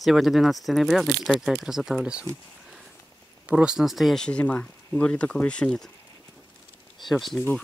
Сегодня 12 ноября, смотрите, какая красота в лесу. Просто настоящая зима. В городе такого еще нет. Все в снегу.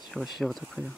Все, все такое.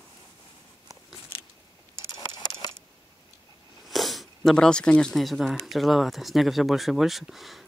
Добрался, конечно, я сюда тяжеловато. Снега все больше и больше.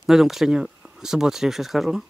Но я думаю, последнюю субботу следующую схожу.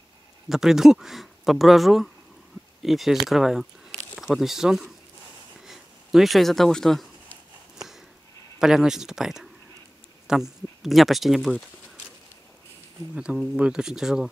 Да приду, поброжу и все, закрываю походный сезон. Ну, еще из-за того, что полярная ночь наступает. Там дня почти не будет. Это будет очень тяжело.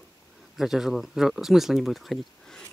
Да, тяжело. Смысла не будет входить.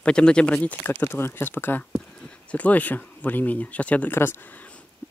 По темноте бродить как-то тоже. Сейчас пока светло еще, более-менее. Сейчас я как раз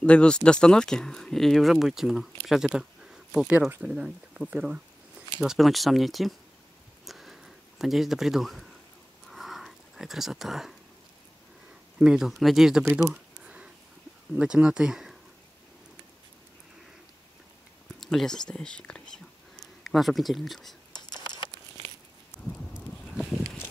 дойду до остановки, и уже будет темно. Сейчас где-то пол первого, что ли, да, пол первого. До с часа мне идти. Надеюсь, доприду. Какая красота. Имею в виду, надеюсь, доприду до темноты. Лес настоящий, красиво. Главное, чтобы метель началась.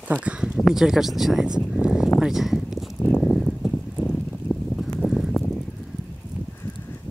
Так, метель, кажется, начинается. Смотрите.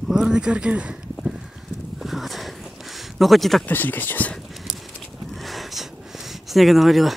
Вороны каркают. Вот. Ну, хоть не так песенько сейчас. Снега навалило.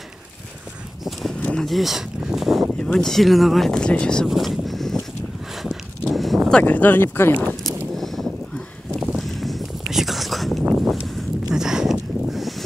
Надеюсь, его не сильно навалит в следующей субботе. Так, даже не по колено. Щиколотку. Это,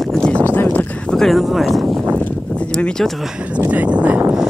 надеюсь, местами так по колено бывает. Вот эти метет его, разбитает, не знаю.